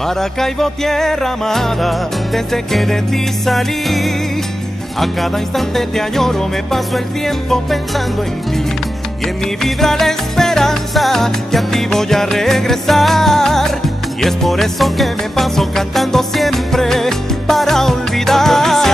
Maracaibo, tierra amada, desde que de ti salí. A cada instante te añoro, me paso el tiempo pensando en ti. Y en mi vida la esperanza que a ti voy a regresar. Y es por eso que me paso cantando siempre para olvidar.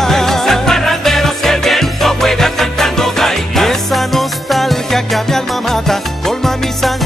si el viento juega cantando Y esa nostalgia que a mi alma mata, colma mis ansias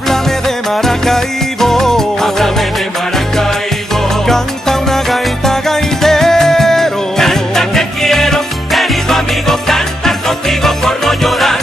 Háblame de Maracaibo. Háblame de Maracaibo. Canta una gaita gaitero. Canta que quiero, querido amigo, cantar contigo por no llorar.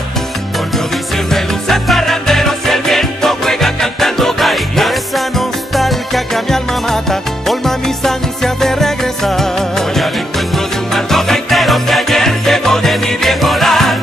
Por no diciembre luce parrandero si el viento juega cantando gaitas. Y esa nostalgia que a mi alma mata, colma mis ansias de regresar. Voy al encuentro de un bardo gaitero que ayer llegó de mi viejo lar.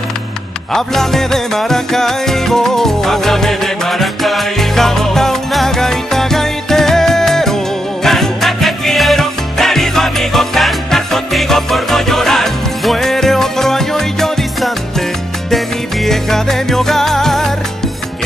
Háblame de Maracaibo.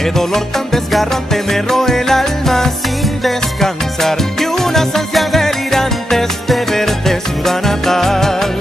Qué dolor tan desgarrante me roe el alma sin descansar. Y unas ansias delirantes de verte ciudad natal.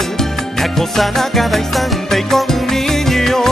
Me acosan a cada instante y con un niño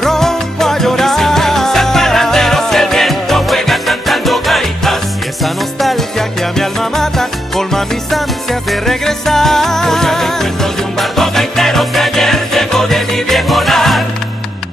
rompo a parrandero si el llorar. viento juega cantando gaitas. Y esa nostalgia que a mi alma mata, colma mis ansias de regresar. Voy al encuentro de un bardo gaitero que ayer llegó de mi viejo lar.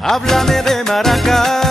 Háblame de Maracaibo.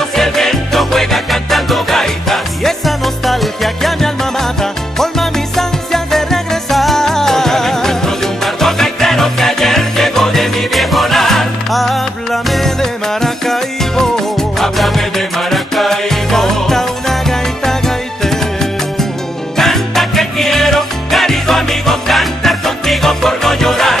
Nostalgia que a mi alma mata, colma mis ansias de Voy al regresar. encuentro de un bardo gaitero que ayer llegó de mi viejo lar. Háblame de Maracaibo. Háblame de Maracaibo. Canta una gaita gaitero. Canta que quiero, querido amigo, cantar contigo por no llorar.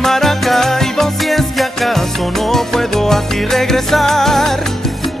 Maracaibo, si es que acaso no puedo a ti regresar.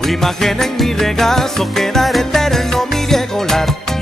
Tu imagen en mi regazo viejo lar.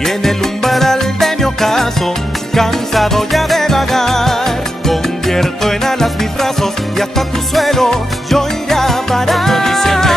En el umbral de mi ocaso, cansado ya de vagar, convierto en alas mis brazos y hasta tu suelo yo iré a parar.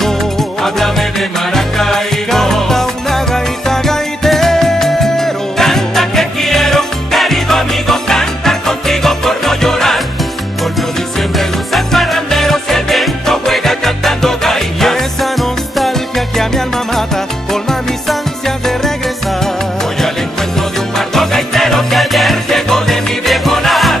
Y esa nostalgia que a mi alma mata, colma mis ansias de regresar. Voy al encuentro de un pardo gaitero que ayer llegó de mi viejo lar.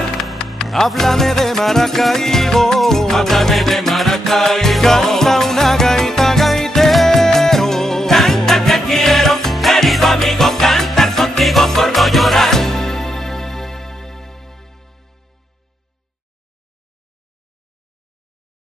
Háblame de Maracaibo. Háblame de Maracaibo.